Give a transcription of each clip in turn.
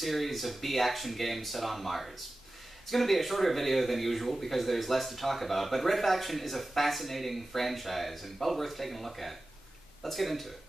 series of B-action games set on Mars. It's going to be a shorter video than usual because there's less to talk about, but Red Faction is a fascinating franchise and well worth taking a look at. Let's get into it.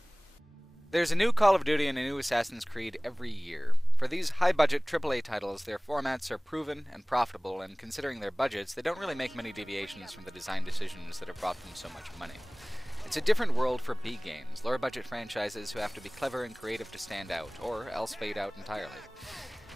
There's a new Call of Duty and a new Assassin's Creed every year. For these high-budget AAA titles, their formats are proven and profitable, and considering their budgets, they don't really make many deviations from the design decisions that have brought them so much money. It's a different world for B games, lower budget franchises who have to be clever and creative to stand out, or else fade out entirely.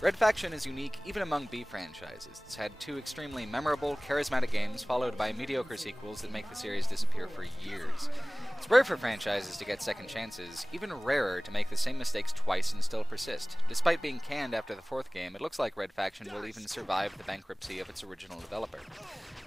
Red Faction is unique even among B franchises. It's had two extremely memorable, charismatic games, followed by mediocre sequels that make the series disappear for years. It's rare for franchises to get second chances, even rarer to make the same mistakes twice and still persist. Despite being canned after the fourth game, it looks like Red Faction will even survive the bankruptcy of its original developer.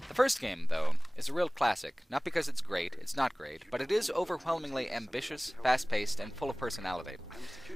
The first game, though, is a real classic, not because it's great, it's not great, but it is overwhelmingly ambitious, fast-paced, and full of personality.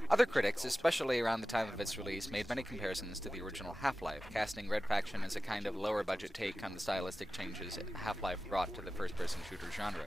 Other critics, especially around the time of its release, made many comparisons to the original Half-Life, casting Red Faction as a kind of lower-budget take on the stylistic changes Half-Life brought to the first-person shooter genre.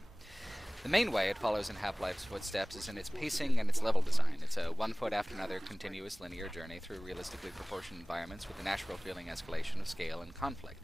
The main way it follows in Half-Life's footsteps is in its pacing and its level design. It's a one foot after another continuous linear journey through realistically proportioned environments with a natural feeling escalation of scale and conflict.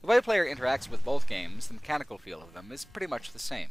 The way a player interacts with both games, the mechanical feel of them, is pretty much the same.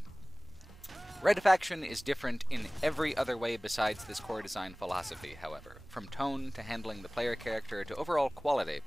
Red Faction is different in every other way besides this core design philosophy, however, from tone to handling the player character to overall quality.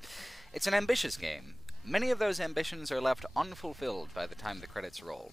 It's an ambitious game. Many of those ambitions are left unfulfilled by the time the credits roll.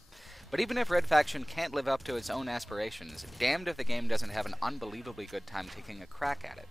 But even if Red Faction can't live up to its own aspirations, damned if the game doesn't have an unbelievably good time taking a crack at it.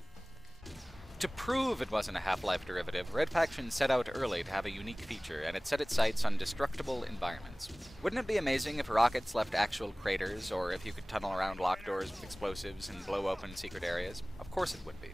To prove it wasn't a Half-Life derivative, Red Faction set out early to have a unique feature, and it set its sights on destructible environments. Wouldn't it be amazing if rockets left actual craters, or if you could tunnel around locked doors with explosives and blow open secret areas? Of course it would be.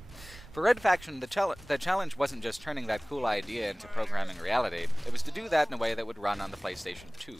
For Red Faction, the, the challenge wasn't just turning that cool idea into programming reality, it was to do that in a way that would run on the PlayStation 2.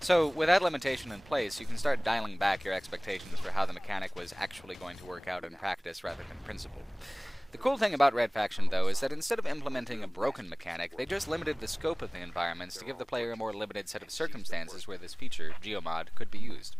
So, with that limitation in place, you can start dialing back your expectations for how the mechanic was actually going to work out in practice rather than principle. The cool thing about Red Faction, though, is that instead of implementing a broken mechanic, they just limited the scope of the environments to give the player a more limited set of circumstances where this feature, Geomod, could be used.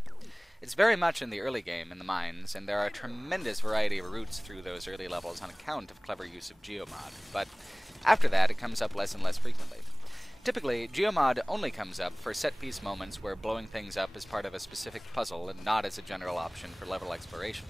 It's very much in the early game, in the mines, and there are a tremendous variety of routes through those early levels on account of clever use of Geomod, but after that it comes up less and less frequently. Typically, Geomod only comes up for set-piece moments where blowing things up is part of a specific puzzle and not as a general option for level exploration.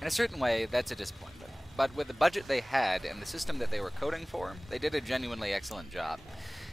In a certain way, that's a disappointment. But with the budget they had and the system that they were coding for, they did a genuinely excellent job.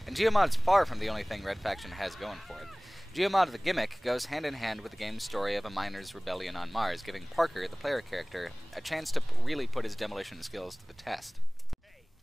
And Geomod's far from the only thing Red Faction has going for it. Geomod the gimmick goes hand in hand with the game's story of a miner's rebellion on Mars, giving Parker, the player character, a chance to really put his demolition skills to the test.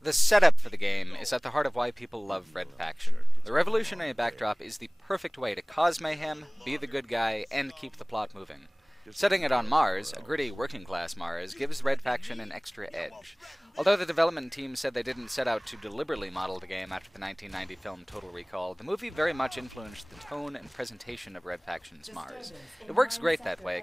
The setup for the game is at the heart of why people love Red Faction. The revolutionary backdrop is the perfect way to cause mayhem, be the good guy, and keep the plot moving. Setting it on Mars, a gritty working class Mars, gives Red Faction an extra edge. Although the development team said they didn't set out to deliberately model the game after the 1990 film Total Recall, the movie very much influenced the tone and presentation of Red Faction's Mars. It works great that way, a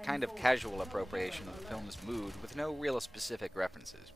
kind of casual appropriation of the film's mood with no real specific references.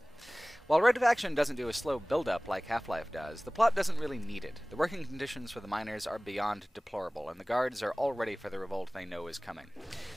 While Red Faction doesn't do a slow build-up like Half-Life does, the plot doesn't really need it. The working conditions for the miners are beyond deplorable, and the guards are all ready for the revolt they know is coming.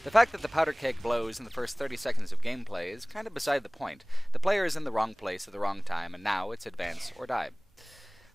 The fact that the powder keg blows in the first 30 seconds of gameplay is kind of beside the point. The player is in the wrong place at the wrong time, and now it's advance or die.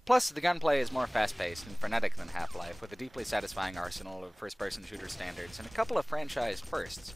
Plus, the gunplay is more fast-paced and frenetic than Half-Life, with a deeply satisfying arsenal of first-person shooter standards and a couple of franchise firsts.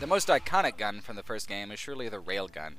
The most iconic gun from the first game is surely the railgun,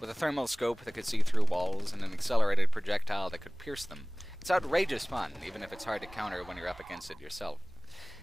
with a thermal scope that could see through walls and an accelerated projectile that could pierce them. It's outrageous fun, even if it's hard to counter when you're up against it yourself.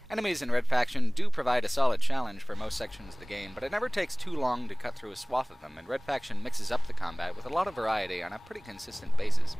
Enemies in Red Faction do provide a solid challenge for most sections of the game, but it never takes too long to cut through a swath of them, and Red Faction mixes up the combat with a lot of variety on a pretty consistent basis.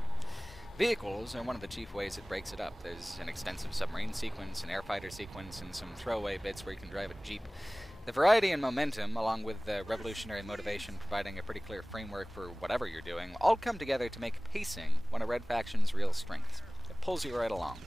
Vehicles are one of the chief ways it breaks it up. There's an extensive submarine sequence, an airfighter sequence, and some throwaway bits where you can drive a jeep. The variety and momentum, along with the revolutionary motivation providing a pretty clear framework for whatever you're doing, all come together to make pacing one of Red Faction's real strengths. It pulls you right along.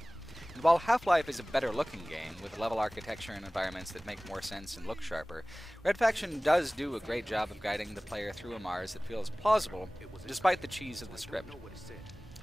And while Half-Life is a better looking game, with level architecture and environments that make more sense and look sharper, Red Faction does do a great job of guiding the player through a Mars that feels plausible, despite the cheese of the script.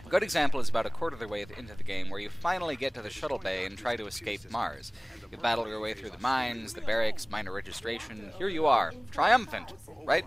A good example is about a quarter of the way into the game where you finally get to the shuttle bay and try to escape Mars. You battle your way through the mines, the barracks, minor registration. Here you are, triumphant, right?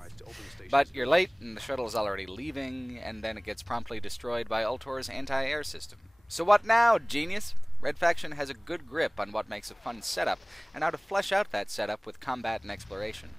But you're late and the shuttle is already leaving, and then it gets promptly destroyed by Ultor's anti-air system. So what now, genius? Red Faction has a good grip on what makes a fun setup, and how to flesh out that setup with combat and exploration.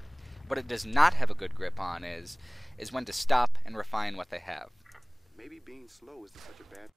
What it does not have a good grip on is is when to stop and refine what they have. Maybe being slow is such a bad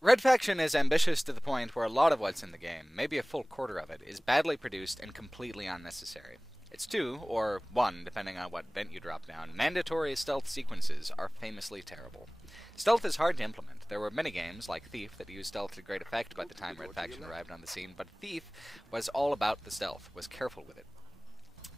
Red Faction is ambitious to the point where a lot of what's in the game, maybe a full quarter of it, is badly produced and completely unnecessary. Its two, or one, depending on what vent you drop down, mandatory stealth sequences are famously terrible. Stealth is hard to implement. There were many games, like Thief, that used stealth to great effect by the time Red Faction arrived on the scene, but Thief was all about the stealth, was careful with it.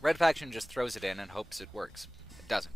Red Faction just throws it in and hopes it works. It doesn't.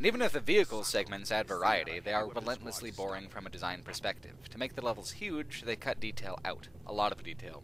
And even if the vehicle segments add variety, they are relentlessly boring from a design perspective. To make the levels huge, they cut detail out. A lot of detail.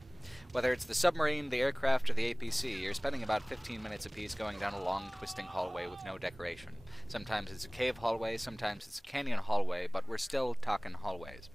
Whether it's the submarine, the aircraft, or the APC, you're spending about 15 minutes apiece going down a long, twisting hallway with no decoration. Sometimes it's a cave hallway, sometimes it's a canyon hallway, but we're still talking hallways.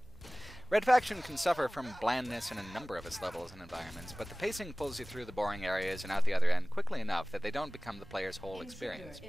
Red Faction can suffer from blandness in a number of its levels and environments, but the pacing pulls you through the boring areas and out the other end quickly enough that they don't become the player's whole experience.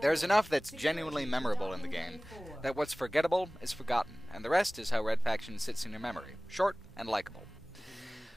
There's enough that's genuinely memorable in the game that what's forgettable is forgotten, and the rest is how Red Faction sits in your memory, short and likable.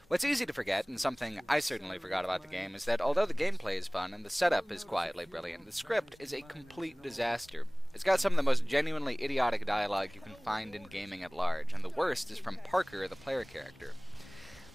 What's easy to forget, and something I certainly forgot about the game, is that although the gameplay is fun and the setup is quietly brilliant, the script is a complete disaster. It's got some of the most genuinely idiotic dialogue you can find in gaming at large, and the worst is from Parker, the player character.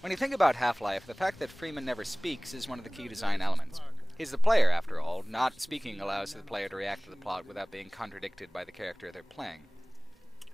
When you think about Half Life, the fact that Freeman never speaks is one of the key design elements. He's the player, after all. Not speaking allows the player to react to the plot without being contradicted by the character they're playing.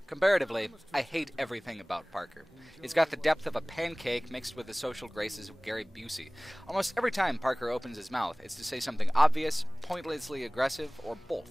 Comparatively, I hate everything about Parker. He's got the depth of a pancake mixed with the social graces of Gary Busey. Almost every time Parker opens his mouth, it's to say something obvious, pointlessly aggressive, or both.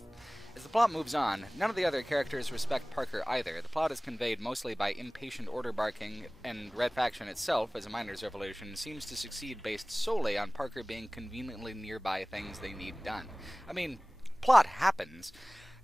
As the plot moves on, none of the other characters respect Parker either. The plot is conveyed mostly by impatient order barking, and Red Faction itself, as a miners' revolution, seems to succeed based solely on Parker being conveniently nearby things they need done. I mean, plot happens.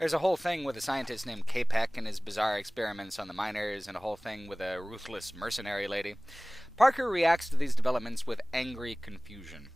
There's a whole thing with a scientist named Capek and his bizarre experiments on the miners, and a whole thing with a ruthless mercenary lady. Parker reacts to these developments with angry confusion.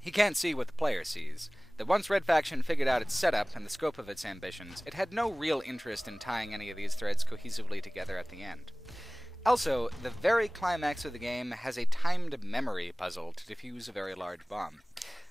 He can't see what the player sees. That once Red Faction figured out its setup and the scope of its ambitions, it had no real interest in tying any of these threads cohesively together at the end. Also, the very climax of the game has a timed memory puzzle to defuse a very large bomb.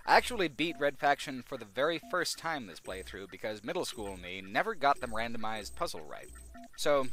I actually beat Red Faction for the very first time this playthrough because middle school me never got the randomized puzzle right. So,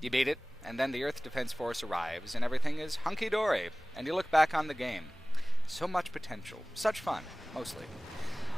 you beat it, and then the Earth Defense Force arrives, and everything is hunky dory, and you look back on the game. So much potential, such fun, mostly.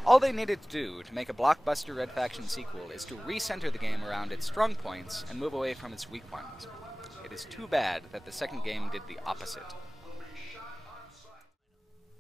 All they needed to do to make a blockbuster Red Faction sequel is to recenter the game around its strong points and move away from its weak ones. It is too bad that the second game did the opposite.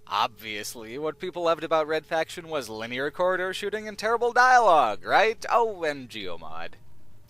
Obviously, what people loved about Red Faction was linear corridor shooting and terrible dialogue, right? Oh, and Geomod.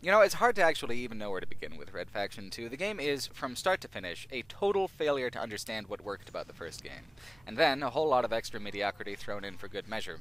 You know, it's hard to actually even know where to begin with Red Faction 2. The game is, from start to finish, a total failure to understand what worked about the first game. And then, a whole lot of extra mediocrity thrown in for good measure.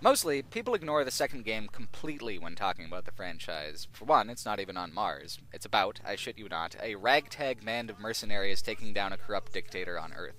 Mostly, people ignore the second game completely when talking about the franchise. For one, it's not even on Mars. It's about, I shit you not, a ragtag band of mercenaries taking down a corrupt dictator on Earth.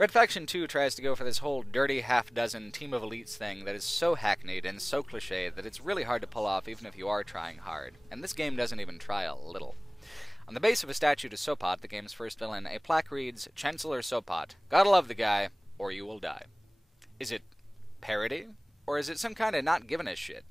Red Faction 2 tries to go for this whole dirty half dozen team of elites thing that is so hackneyed and so cliched that it's really hard to pull off even if you are trying hard, and this game doesn't even try a little. On the base of a statue to Sopot, the game's first villain, a plaque reads, Chancellor Sopot, gotta love the guy, or you will die. Is it parody? Or is it some kind of not giving a shit?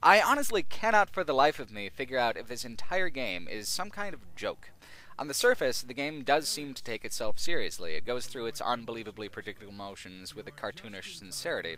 I honestly cannot for the life of me figure out if this entire game is some kind of joke. On the surface, the game does seem to take itself seriously. It goes through its unbelievably predictable motions with a cartoonish sincerity.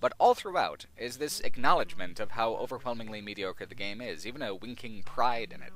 But all throughout is this acknowledgement of how overwhelmingly mediocre the game is, even a winking pride in it.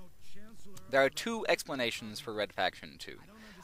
There are two explanations for Red Faction 2.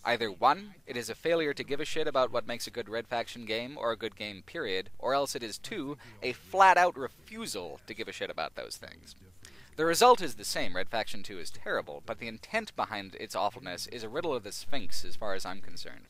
Either one, it is a failure to give a shit about what makes a good Red Faction game or a good game period, or else it is two, a flat out refusal to give a shit about those things. The result is the same. Red Faction 2 is terrible, but the intent behind its awfulness is a riddle of the Sphinx as far as I'm concerned.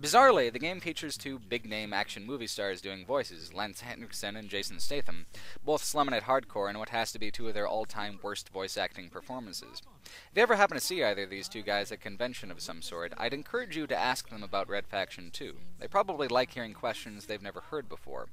Bizarrely, the game features two big name action movie stars doing voices, Lance Henriksen and Jason Statham, both slumming it hardcore in what has to be two of their all time worst voice acting performances. If you ever happen to see either of these two guys at a convention of some sort, I'd encourage you to ask them about Red Faction 2. They probably like hearing questions they've never heard before.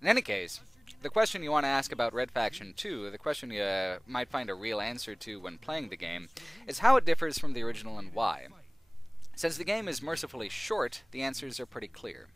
In any case, the question you want to ask about Red Faction 2, the question you uh, might find a real answer to when playing the game, is how it differs from the original and why. Since the game is mercifully short, the answers are pretty clear.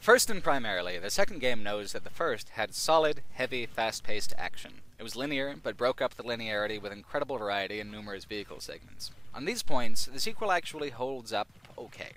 First and primarily, the second game knows that the first had solid, heavy, fast-paced action. It was linear, but broke up the linearity with incredible variety and numerous vehicle segments. On these points, the sequel actually holds up okay.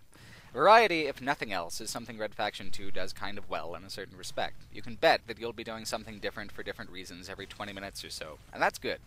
Variety, if nothing else, is something Red Faction 2 does kind of well in a certain respect. You can bet that you'll be doing something different for different reasons every 20 minutes or so, and that's good.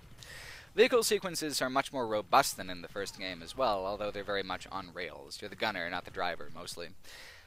Vehicle sequences are much more robust than in the first game as well, although they're very much on rails. You're the gunner, not the driver, mostly.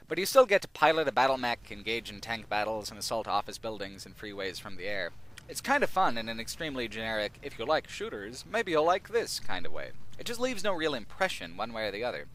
But you still get to pilot a battle mech, engage in tank battles, and assault office buildings and freeways from the air. It's kind of fun in an extremely generic, if you like shooters, maybe you'll like this kind of way. It just leaves no real impression, one way or the other.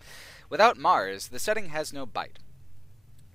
Without Mars, the setting has no bite.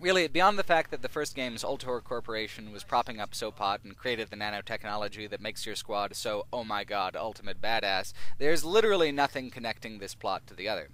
Really, beyond the fact that the first game's Ultor Corporation was propping up SOPOT and created the nanotechnology that makes your squad so, oh my god, ultimate badass, there's literally nothing connecting this plot to the other.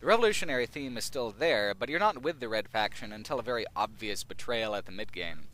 The revolutionary theme is still there, but you're not with the Red Faction until a very obvious betrayal at the mid-game.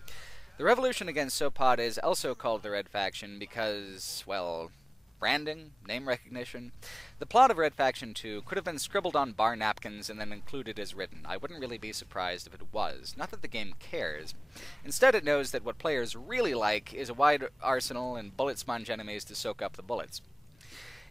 The revolution against SOPOT is also called the Red Faction because, well, branding, name recognition. The plot of Red Faction 2 could have been scribbled on bar napkins and then included as written. I wouldn't really be surprised if it was. Not that the game cares. Instead, it knows that what players really like is a wide arsenal and bullet sponge enemies to soak up the bullets.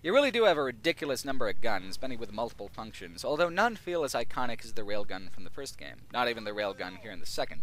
You really do have a ridiculous number of guns, many with multiple functions, although none feel as iconic as the railgun from the first game, not even the railgun here in the second.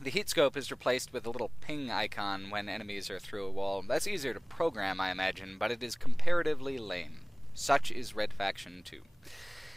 The heat scope is replaced with a little ping icon when enemies are through a wall. That's easier to program, I imagine, but it is comparatively lame. Such is Red Faction 2.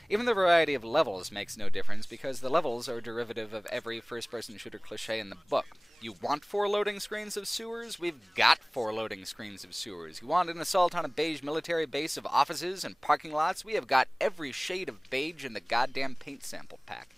Even the variety of levels makes no difference because the levels are derivative of every first person shooter cliche in the book. You want four loading screens of sewers? We've got four loading screens of sewers. You want an assault on a beige military base of offices and parking lots? We have got every shade of beige in the goddamn paint sample pack.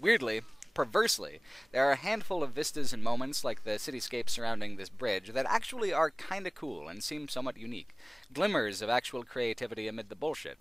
Weirdly, Perversely, there are a handful of vistas and moments, like the cityscape surrounding this bridge, that actually are kinda cool and seem somewhat unique. Glimmers of actual creativity amid the bullshit.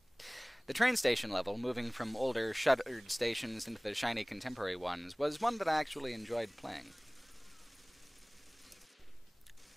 The train station level, moving from older, shuttered stations into the shiny contemporary ones, was one that I actually enjoyed playing.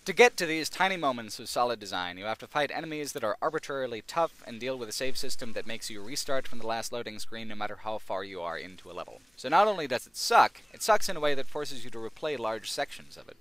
To get to these tiny moments of solid design, you have to fight enemies that are arbitrarily tough and deal with a save system that makes you restart from the last loading screen no matter how far you are into a level. So not only does it suck, it sucks in a way that forces you to replay large sections of it.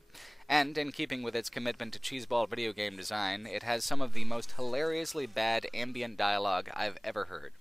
And, in keeping with its commitment to cheeseball video game design, it has some of the most hilariously bad ambient dialogue I've ever heard.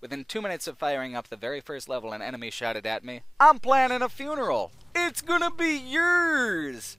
Within two minutes of firing up the very first level, an enemy shouted at me, I'm planning a funeral! It's gonna be yours!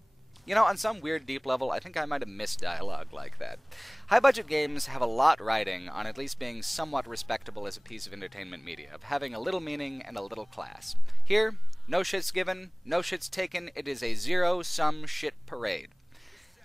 You know, on some weird deep level, I think I might have missed dialogue like that. High budget games have a lot riding on at least being somewhat respectable as a piece of entertainment media, of having a little meaning and a little class. Here, no shit's given, no shit's taken, it is a zero sum shit parade.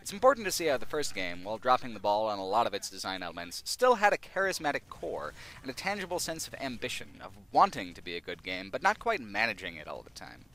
It's important to see how the first game, while dropping the ball on a lot of its design elements, still had a charismatic core and a tangible sense of ambition, of wanting to be a good game, but not quite managing it all the time.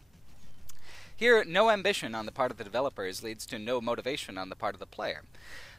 Here, no ambition on the part of the developers leads to no motivation on the part of the player.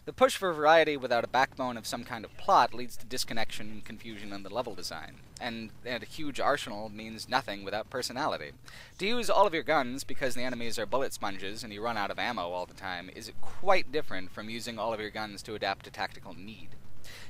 The push for variety without a backbone of some kind of plot leads to disconnection and confusion in the level design, and, and a huge arsenal means nothing without personality. To use all of your guns because the enemies are bullet sponges and you run out of ammo all the time is quite different from using all of your guns to adapt to tactical need.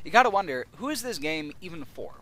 You gotta wonder, who is this game even for?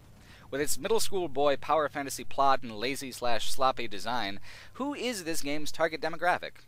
With its middle school boy power fantasy plot and lazy slash sloppy design, who is this game's target demographic?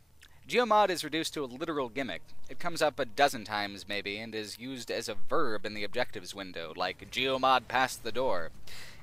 Geomod is reduced to a literal gimmick. It comes up a dozen times, maybe, and is used as a verb in the objectives window, like Geomod passed the door.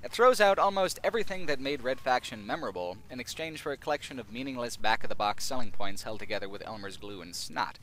It throws out almost everything that made Red Faction memorable in exchange for a collection of meaningless back of the box selling points held together with Elmer's glue and snot.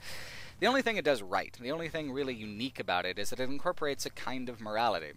The only thing it does right, the only thing really unique about it, is that it incorporates a kind of morality.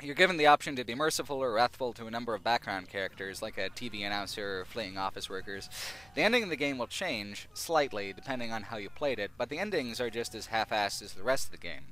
You're given the option to be merciful or wrathful to a number of background characters, like a TV announcer or fleeing office workers. The ending of the game will change, slightly, depending on how you played it, but the endings are just as half assed as the rest of the game.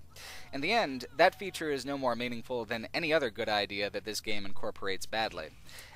In the end, that feature is no more meaningful than any other good idea that this game incorporates badly.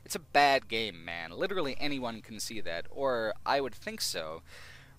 It's a bad game, man. Literally anyone can see that, or I would think so.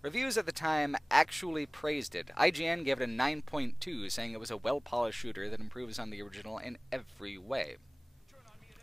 Reviews at the time actually praised it. IGN gave it a 9.2, saying it was a well polished shooter that improves on the original in every way.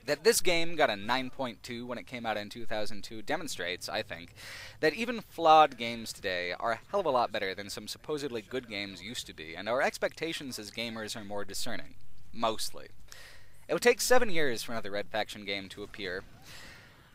That this game got a 9.2 when it came out in 2002 demonstrates, I think, that even flawed games today are a hell of a lot better than some supposedly good games used to be, and our expectations as gamers are more discerning. Mostly. It would take seven years for another Red Faction game to appear,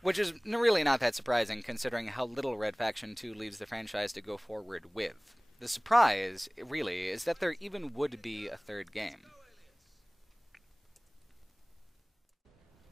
which is really not that surprising considering how little Red Faction 2 leaves the franchise to go forward with. The surprise, really, is that there even would be a third game.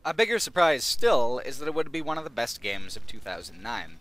A bigger surprise still is that it would be one of the best games of 2009.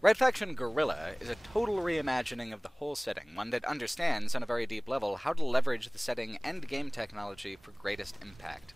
Red Faction Guerrilla is a total reimagining of the whole setting, one that understands, on a very deep level, how to leverage the setting and game technology for greatest impact.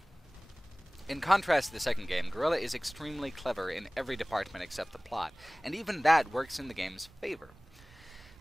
In contrast to the second game, Guerrilla is extremely clever in every department except the plot, and even that works in the game's favor.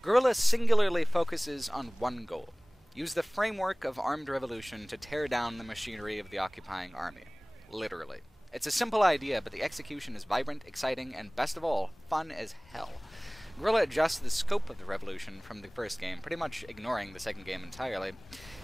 Guerrilla singularly focuses on one goal use the framework of armed revolution to tear down the machinery of the occupying army. Literally. It's a simple idea, but the execution is vibrant, exciting, and best of all, fun as hell. Guerrilla adjusts the scope of the revolution from the first game, pretty much ignoring the second game entirely.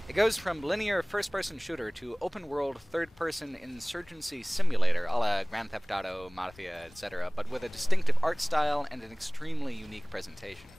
It goes from linear first person shooter to open world third person insurgency simulator, a la Grand Theft Auto, Mafia, etc., but with a distinctive art style and an extremely unique presentation.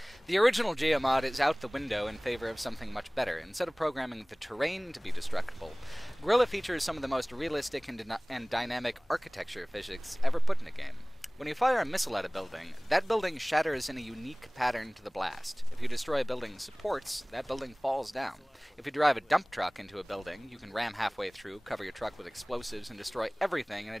The original Geomod is out the window in favor of something much better. Instead of programming the terrain to be destructible, Guerrilla features some of the most realistic and, and dynamic architecture physics ever put in a game. When you fire a missile at a building, that building shatters in a unique pattern to the blast. If you destroy a building's supports, that building falls down. If you drive a dump truck into a building, you can ram halfway through, cover your truck with explosives, and destroy everything in a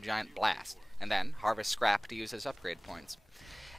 giant blast, and then harvest scrap to use as upgrade points.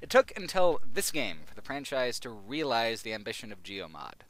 It took until this game for the franchise to realize the ambition of Geomod,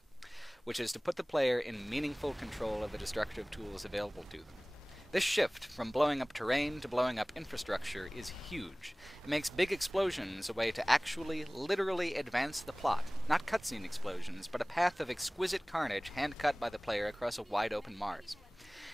which is to put the player in meaningful control of the destructive tools available to them. This shift from blowing up terrain to blowing up infrastructure is huge. It makes big explosions a way to actually, literally advance the plot. Not cutscene explosions, but a path of exquisite carnage hand cut by the player across a wide open Mars.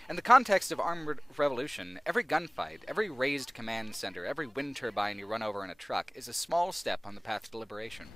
In the context of armored revolution, every gunfight, every razed command center, every wind turbine you run over in a truck is a small step on the path to liberation.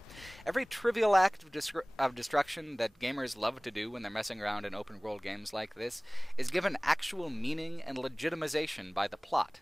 Every trivial act of, destru- of destruction that gamers love to do when they're messing around in open world games like this is given actual meaning and legitimization by the plot.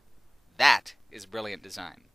That is brilliant design.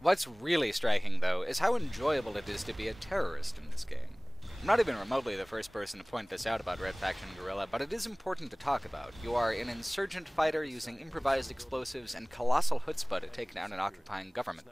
What's really striking, though, is how enjoyable it is to be a terrorist in this game. I'm not even remotely the first person to point this out about Red Faction Guerrilla, but it is important to talk about. You are an insurgent fighter using improvised explosives and colossal chutzpah to take down an occupying government.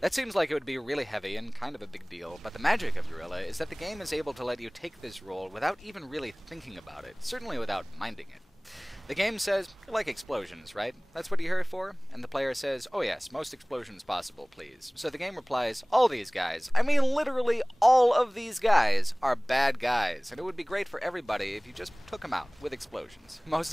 That seems like it would be really heavy and kind of a big deal, but the magic of Guerrilla is that the game is able to let you take this role without even really thinking about it, certainly without minding it. The game says, you like explosions, right? That's what you're here for? And the player says, oh yes, most explosions possible, please. So the game replies, all these guys, I mean literally all of these guys, are bad guys, and it would be great for everybody if you just took them out with explosions. Most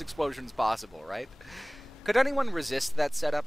explosions possible, right? Could anyone resist that setup?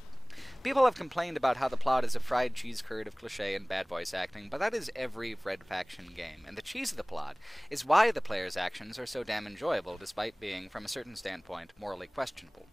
People have complained about how the plot is a fried cheese curd of cliche and bad voice acting, but that is every Red Faction game, and the cheese of the plot is why the player's actions are so damn enjoyable, despite being, from a certain standpoint, morally questionable.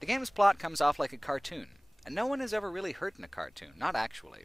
The game's plot comes off like a cartoon, and no one is ever really hurt in a cartoon, not actually.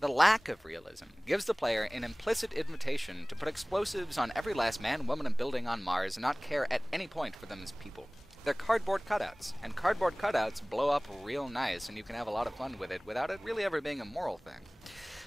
The lack of realism gives the player an implicit invitation to put explosives on every last man, woman, and building on Mars and not care at any point for them as people. They're cardboard cutouts, and cardboard cutouts blow up real nice, and you can have a lot of fun with it without it really ever being a moral thing.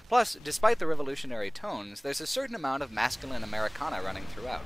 Plus, despite the revolutionary tones, there's a certain amount of masculine Americana running throughout.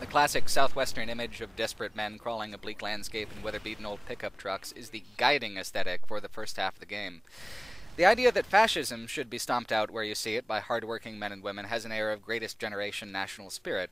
The classic southwestern image of desperate men crawling a bleak landscape in weather-beaten old pickup trucks is the guiding aesthetic for the first half of the game. The idea that fascism should be stomped out where you see it by hard-working men and women has an air of greatest generation national spirit.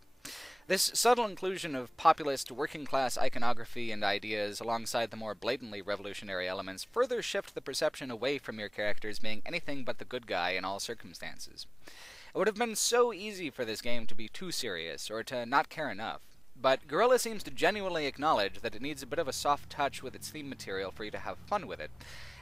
This subtle inclusion of populist, working class iconography and ideas alongside the more blatantly revolutionary elements further shift the perception away from your characters being anything but the good guy in all circumstances. It would have been so easy for this game to be too serious or to not care enough. but Guerrilla seems to genuinely acknowledge that it needs a bit of a soft touch with its theme material for you to have fun with it,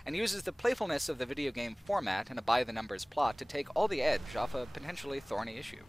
and uses the playfulness of the video game format and a by the numbers plot to take all the edge off a potentially thorny issue.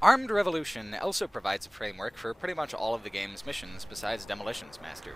Armed Revolution also provides a framework for pretty much all of the game's missions besides Demolitions Master.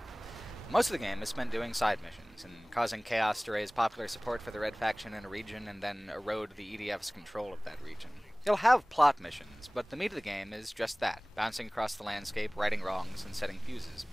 Most of the game is spent doing side missions and causing chaos to raise popular support for the Red faction in a region and then erode the EDF's control of that region. You'll have plot missions, but the meat of the game is just that bouncing across the landscape, righting wrongs, and setting fuses.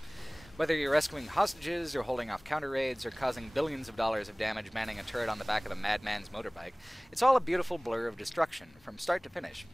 Whether you're rescuing hostages, or holding off counter raids, or causing billions of dollars of damage manning a turret on the back of a madman's motorbike, it's all a beautiful blur of destruction, from start to finish.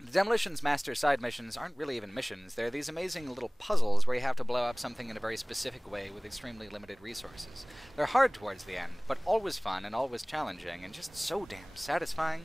The Demolitions Master side missions aren't really even missions, they're these amazing little puzzles where you have to blow up something in a very specific way with extremely limited resources. They're hard towards the end, but always fun and always challenging, and just so damn satisfying.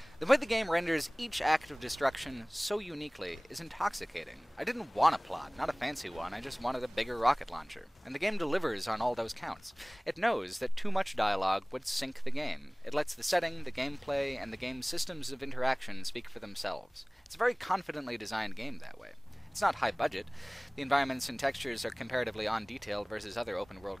The way the game renders each act of destruction so uniquely is intoxicating. I didn't want a plot, not a fancy one, I just wanted a bigger rocket launcher. And the game delivers on all those counts. It knows that too much dialogue would sink the game. It lets the setting, the gameplay, and the game's systems of interaction speak for themselves. It's a very confidently designed game that way. It's not high budget. The environments and textures are comparatively undetailed versus other open world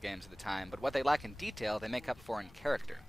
games of the time, but what they lack in detail, they make up for in character.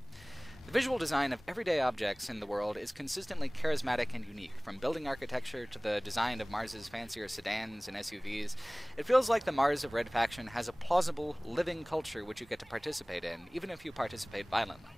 The visual design of everyday objects in the world is consistently charismatic and unique, from building architecture to the design of Mars's fancier sedans and SUVs. It feels like the Mars of Red Faction has a plausible, living culture which you get to participate in, even if you participate violently.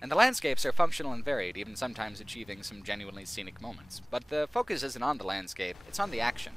And the landscapes are functional and varied, even sometimes achieving some genuinely scenic moments. But the focus isn't on the landscape, it's on the action.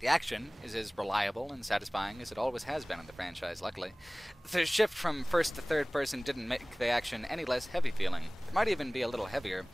The action is as reliable and satisfying as it always has been in the franchise, luckily. The shift from first to third person didn't make the action any less heavy feeling. It might even be a little heavier.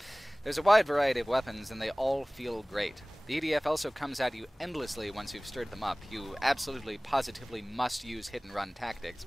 There's a wide variety of weapons, and they all feel great. The EDF also comes at you endlessly once you've stirred them up. You absolutely, positively must use hit and run tactics.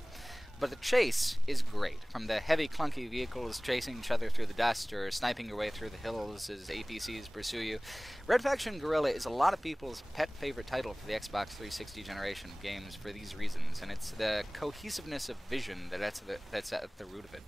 But the chase is great. From the heavy, clunky vehicles chasing each other through the dust or sniping your way through the hills as APCs pursue you, Red Faction Guerrilla is a lot of people's pet favorite title for the Xbox 360 generation of games for these reasons, and it's the cohesiveness of vision that that's, the, that's at the root of it.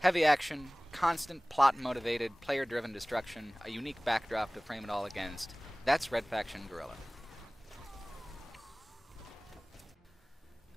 Heavy action, constant plot motivated, player driven destruction, a unique backdrop to frame it all against. That's Red Faction Guerrilla.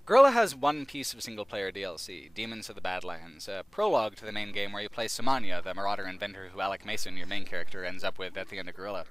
Guerrilla has one piece of single-player DLC, Demons of the Badlands, a prologue to the main game where you play Samanya, the marauder inventor who Alec Mason, your main character, ends up with at the end of Guerrilla.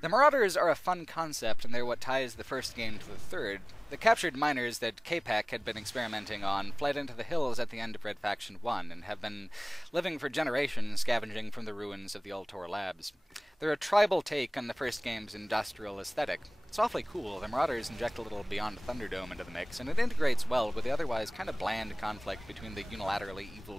The Marauders are a fun concept, and they're what ties the first game to the third. The captured miners that Capek had been experimenting on fled into the hills at the end of Red Faction 1 and have been living for generations scavenging from the ruins of the Ultor labs. They're a tribal take on the first game's industrial aesthetic, it's awfully cool. The Marauders inject a little Beyond Thunderdome into the mix, and it integrates well with the otherwise kind of bland conflict between the unilaterally evil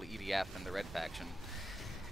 EDF and the Red Faction.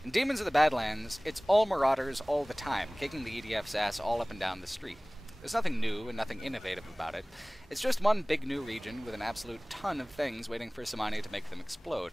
In Demons of the Badlands, it's all Marauders all the time, kicking the EDF's ass all up and down the street. There's nothing new and nothing innovative about it. It's just one big new region with an absolute ton of things waiting for Samanya to make them explode.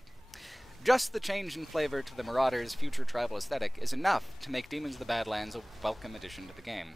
Just the change in flavor to the Marauders' future tribal aesthetic is enough to make Demons of the Badlands a welcome addition to the game.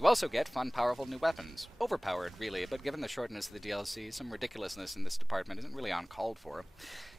You also get fun, powerful new weapons. Overpowered, really, but given the shortness of the DLC, some ridiculousness in this department isn't really uncalled for.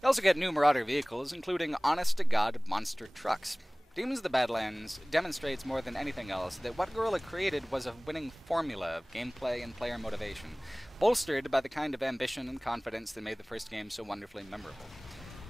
You also get new Marauder vehicles, including honest-to-God monster trucks. Demons of the Badlands demonstrates more than anything else that what Guerrilla created was a winning formula of gameplay and player motivation, bolstered by the kind of ambition and confidence that made the first game so wonderfully memorable.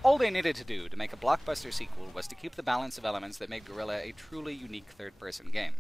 All they needed to do to make a blockbuster sequel was to keep the balance of elements that made Guerrilla a truly unique third-person game.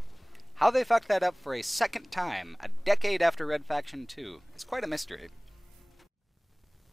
How they fucked that up for a second time, a decade after Red Faction 2, is quite a mystery.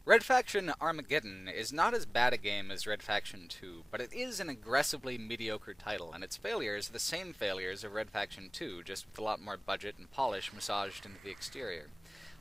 Red Faction Armageddon is not as bad a game as Red Faction 2, but it is an aggressively mediocre title, and its failures are the same failures of Red Faction 2, just with a lot more budget and polish massaged into the exterior.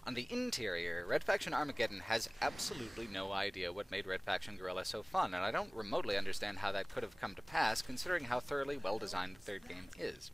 On the interior, Red Faction Armageddon has absolutely no idea what made Red Faction Guerrilla so fun, and I don't remotely understand how that could have come to pass, considering how thoroughly well designed the third game is.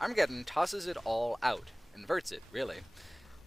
Armageddon tosses it all out, inverts it, really.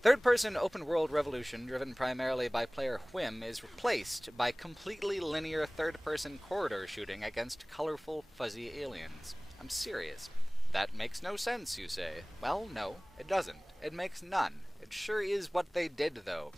Third person open world revolution, driven primarily by player whim, is replaced by completely linear third person corridor shooting against colorful, fuzzy aliens. I'm serious. That makes no sense, you say. Well, no, it doesn't. It makes none. It sure is what they did, though.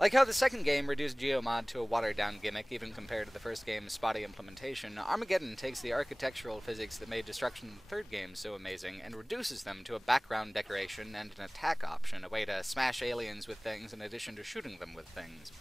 Like how the second game reduced Geomod to a watered down gimmick, even compared to the first game's spotty implementation, Armageddon takes the architectural physics that made Destruction in the third game so amazing and reduces them to a background decoration and an attack option, a way to smash aliens with things in addition to shooting them with things.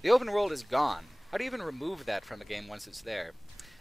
The open world is gone. How do you even remove that from a game once it's there?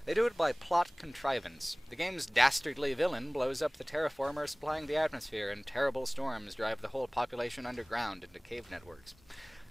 They do it by plot contrivance. The game's dastardly villain blows up the terraformer supplying the atmosphere, and terrible storms drive the whole population underground into cave networks.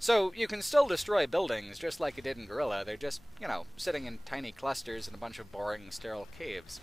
So you can still destroy buildings just like you did in Guerrilla, they're just, you know, sitting in tiny clusters in a bunch of boring, sterile caves.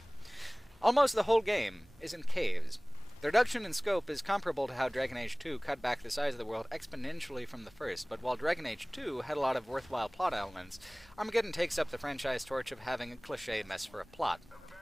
Almost the whole game is in caves. The reduction in scope is comparable to how Dragon Age 2 cut back the size of the world exponentially from the first, but while Dragon Age 2 had a lot of worthwhile plot elements, Armageddon takes up the franchise torch of having a cliche mess for a plot.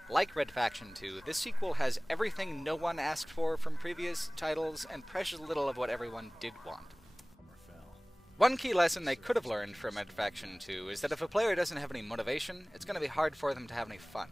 Like Red Faction 2, this sequel has everything no one asked for from previous titles and precious little of what everyone did want. One key lesson they could have learned from Red Faction 2 is that if a player doesn't have any motivation, it's going to be hard for them to have any fun.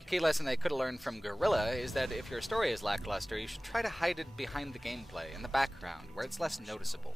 A key lesson they could have learned from Guerrilla is that if your story is lackluster, you should try to hide it behind the gameplay, in the background, where it's less noticeable.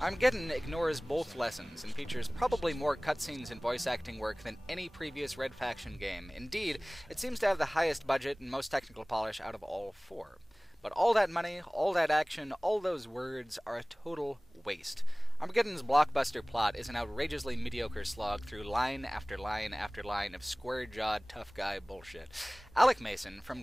Armageddon ignores both lessons and features probably more cutscenes and voice acting work than any previous Red Faction game. Indeed, it seems to have the highest budget and most technical polish out of all four. But all that money, all that action, all those words are a total waste. Armageddon's blockbuster plot is an outrageously mediocre slog through line after line after line of square jawed tough guy bullshit. Alec Mason from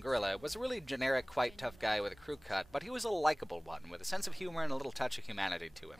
Guerrilla, was a really generic, quite tough guy with a crew cut, but he was a likable one with a sense of humor and a little touch of humanity to him.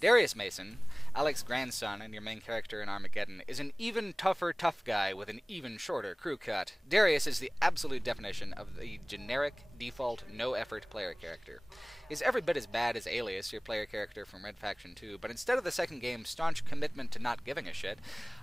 Darius Mason, Alec's grandson and your main character in Armageddon, is an even tougher tough guy with an even shorter crew cut. Darius is the absolute definition of the generic, default, no effort player character. He's every bit as bad as Alias, your player character from Red Faction 2, but instead of the second game's staunch commitment to not giving a shit,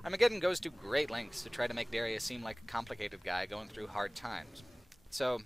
Armageddon goes to great lengths to try to make Darius seem like a complicated guy going through hard times. So,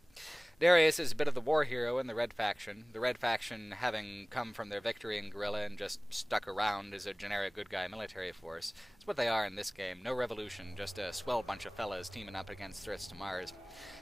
Darius is a bit of the war hero in the Red Faction, the Red Faction having come from their victory in Guerrilla and just stuck around as a generic good guy military force. It's what they are in this game. No revolution, just a swell bunch of fellas teaming up against threats to Mars.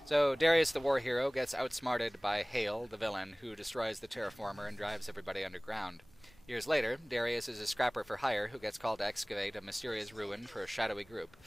So Darius the war hero gets outsmarted by Hale, the villain, who destroys the terraformer and drives everybody underground. Years later, Darius is a scrapper for hire who gets called to excavate a mysterious ruin for a shadowy group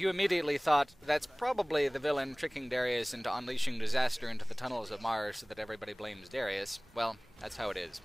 you immediately thought that's probably the villain tricking Darius into unleashing disaster into the tunnels of Mars so that everybody blames Darius, well, that's how it is.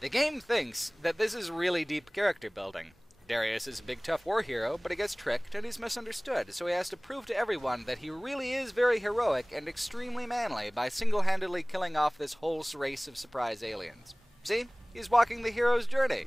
The game thinks that this is really deep character building. Darius is a big tough war hero, but he gets tricked and he's misunderstood, so he has to prove to everyone that he really is very heroic and extremely manly by single handedly killing off this whole race of surprise aliens. See? He's walking the hero's journey.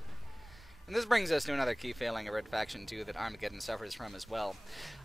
And this brings us to another key failing of Red Faction 2 that Armageddon suffers from as well.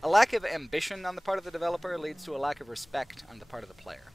A lack of ambition on the part of the developer leads to a lack of respect on the part of the player.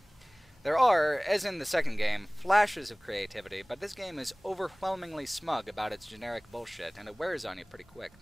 There are, as in the second game, flashes of creativity, but this game is overwhelmingly smug about its generic bullshit, and it wears on you pretty quick.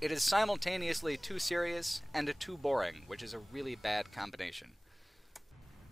It is simultaneously too serious and too boring, which is a really bad combination.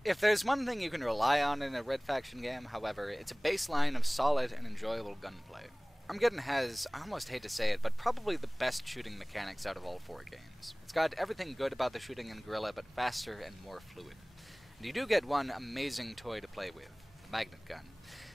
If there's one thing you can rely on in a Red Faction game, however, it's a baseline of solid and enjoyable gunplay. Armageddon has, I almost hate to say it, but probably the best shooting mechanics out of all four games. It's got everything good about the shooting in Guerrilla, but faster and more fluid. And you do get one amazing toy to play with, the magnet gun.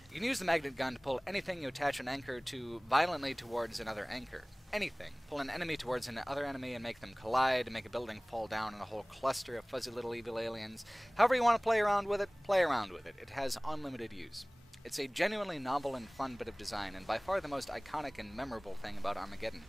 You can use the magnet gun to pull anything you attach an anchor to violently towards another anchor. Anything. Pull an enemy towards another enemy and make them collide, make a building fall down and a whole cluster of fuzzy little evil aliens. However you want to play around with it, play around with it. It has unlimited use. It's a genuinely novel and fun bit of design, and by far the most iconic and memorable thing about Armageddon.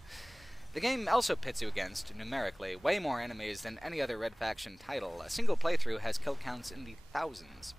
The game also pits you against, numerically, way more enemies than any other Red Faction title. A single playthrough has kill counts in the thousands.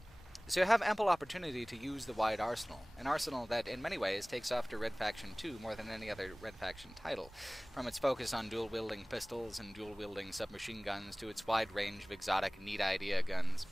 So you have ample opportunity to use the wide arsenal, an arsenal that in many ways takes after Red Faction 2 more than any other Red Faction title, from its focus on dual-wielding pistols and dual-wielding submachine guns to its wide range of exotic, neat idea guns.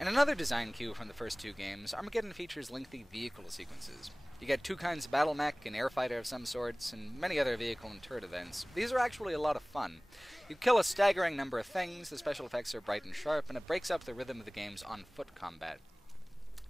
In another design cue from the first two games, Armageddon features lengthy vehicle sequences. You get two kinds of battle mech, an airfighter of some sorts, and many other vehicle and turret events. These are actually a lot of fun. You kill a staggering number of things, the special effects are bright and sharp, and it breaks up the rhythm of the game's on-foot combat.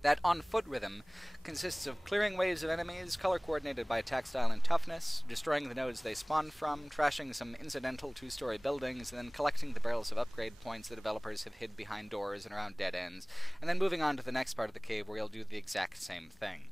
That on-foot rhythm consists of clearing waves of enemies, color-coordinated by attack style and toughness, destroying the nodes they spawn from, trashing some incidental two-story buildings, and then collecting the barrels of upgrade points the developers have hid behind doors and around dead ends, and then moving on to the next part of the cave where you'll do the exact same thing.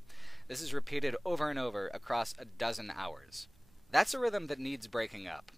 This is repeated over and over across a dozen hours. That's a rhythm that needs breaking up.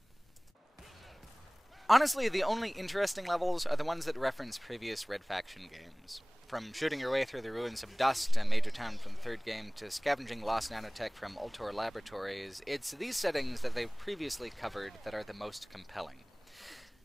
Honestly, the only interesting levels are the ones that reference previous Red Faction games. From shooting your way through the ruins of Dust, a major town from the third game, to scavenging lost nanotech from Ultor Laboratories, it's these settings that they've previously covered that are the most compelling.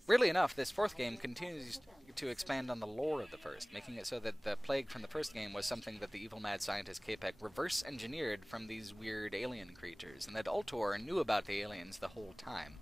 Weirdly enough, this fourth game continues to expand on the lore of the first, making it so that the plague from the first game was something that the evil mad scientist Capek reverse engineered from these weird alien creatures, and that Ultor knew about the aliens the whole time.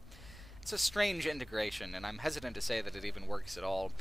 It's a strange integration, and I'm hesitant to say that it even works at all.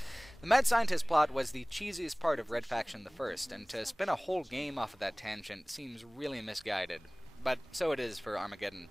The Mad Scientist plot was the cheesiest part of Red Faction the First, and to spin a whole game off of that tangent seems really misguided. But so it is for Armageddon.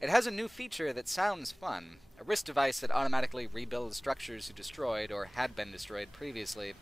It has a new feature that sounds fun, a wrist device that automatically rebuilds structures you destroyed or had been destroyed previously.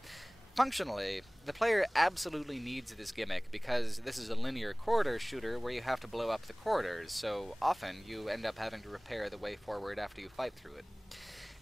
Functionally, the player absolutely needs this gimmick because this is a linear corridor shooter where you have to blow up the corridors, so often you end up having to repair the way forward after you fight through it.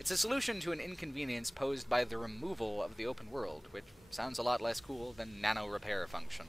It's a solution to an inconvenience posed by the removal of the open world, which sounds a lot less cool than nano repair function.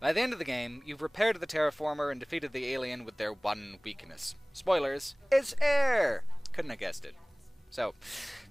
By the end of the game, you've repaired the terraformer and defeated the alien with their one weakness. Spoilers, it's air! Couldn't have guessed it. So,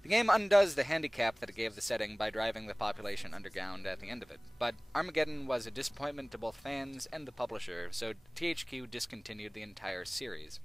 the game undoes the handicap that it gave the setting by driving the population underground at the end of it. But Armageddon was a disappointment to both fans and the publisher, so THQ discontinued the entire series.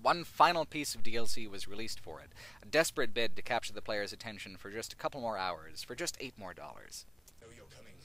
One final piece of DLC was released for it, a desperate bid to capture the player's attention for just a couple more hours, for just eight more dollars.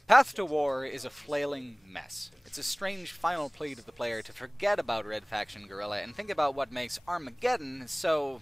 Path to War is a flailing mess. It's a strange final plea to the player to forget about Red Faction Guerrilla and think about what makes Armageddon so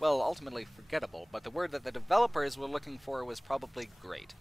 well, ultimately forgettable, but the word that the developers were looking for was probably great.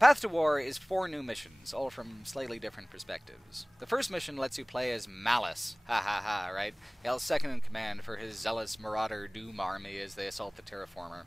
Path to War is four new missions, all from slightly different perspectives. The first mission lets you play as Malice, ha ha ha, right? Hale's second in command for his zealous marauder Doom army as they assault the Terraformer.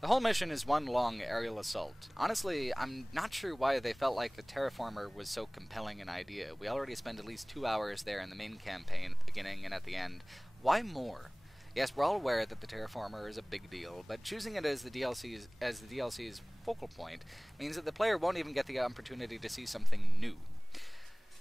The whole mission is one long aerial assault. Honestly, I'm not sure why they felt like the Terraformer was so compelling an idea. We already spend at least two hours there in the main campaign, at the beginning and at the end. Why more? Yes, we're all aware that the Terraformer is a big deal, but choosing it as the DLC's as the DLC's focal point means that the player won't even get the opportunity to see something new.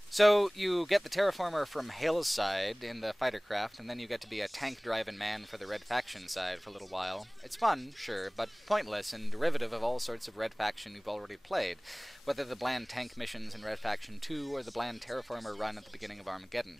So you get the Terraformer from Hale's side in the fighter craft, and then you get to be a tank-driving man for the Red Faction side for a little while. It's fun, sure, but pointless and derivative of all sorts of Red Faction you've already played, whether the bland tank missions in Red Faction 2 or the bland Terraformer run at the beginning of Armageddon.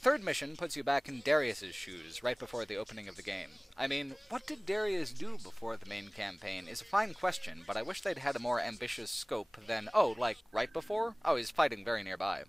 Third mission puts you back in Darius's shoes, right before the opening of the game. I mean, what did Darius do before the main campaign is a fine question, but I wish they'd had a more ambitious scope than, oh, like, right before? Oh, he's fighting very nearby.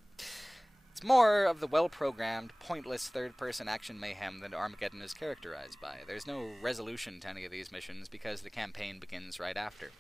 It's more of the well-programmed, pointless third-person action mayhem that Armageddon is characterized by. There's no resolution to any of these missions because the campaign begins right after.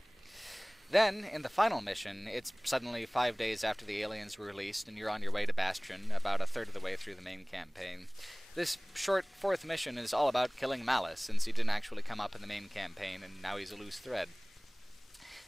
Then, in the final mission, it's suddenly five days after the aliens were released, and you're on your way to Bastion, about a third of the way through the main campaign. This short fourth mission is all about killing Malice, since he didn't actually come up in the main campaign, and now he's a loose thread.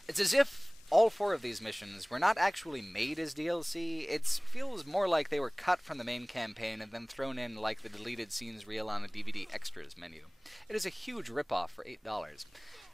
It's as if all four of these missions were not actually made as DLC. It feels more like they were cut from the main campaign and then thrown in like the deleted scenes reel on a DVD extras menu. It is a huge ripoff for $8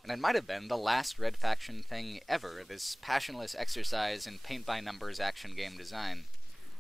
and it might have been the last Red Faction thing ever, this passionless exercise in paint-by-numbers action game design.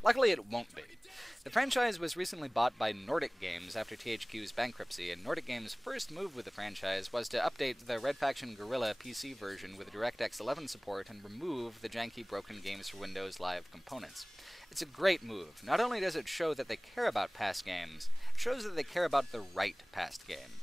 Luckily, it won't be. The franchise was recently bought by Nordic Games after THQ's bankruptcy, and Nordic Games' first move with the franchise was to update the Red Faction Guerrilla PC version with DirectX 11 support and remove the janky broken Games for Windows Live components. It's a great move. Not only does it show that they care about past games, it shows that they care about the right past game.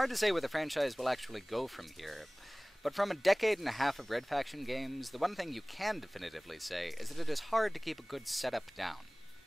Hard to say where the franchise will actually go from here, but from a decade and a half of Red Faction games, the one thing you can definitively say is that it is hard to keep a good setup down.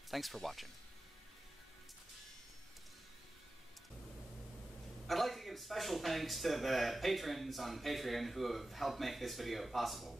Thanks for watching. I'd like to give special thanks to the patrons on Patreon who have helped make this video possible.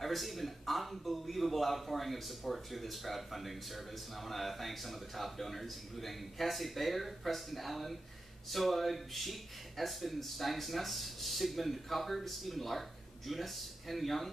I've received an unbelievable outpouring of support through this crowdfunding service, and I want to thank some of the top donors, including Cassie Bayer, Preston Allen, so, uh, Sheik, Espen Steinsness, Sigmund Coppard, Stephen Lark, Junus, Ken Young,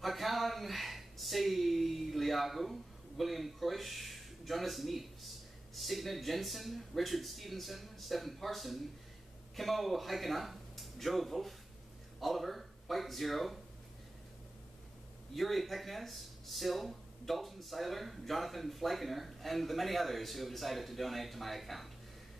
Hakan Seyliago, William Croish, Jonas Neves, Signet Jensen, Richard Stevenson, Stephen Parson, Kimo Haikana, Joe Wolf, Oliver, White Zero, Yuri Peknes, Sill, Dalton Seiler, Jonathan Fleikener, and the many others who have decided to donate to my account.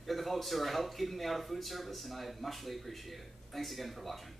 You're the folks who are help keeping me out of food service, and I muchly appreciate it. Thanks again for watching.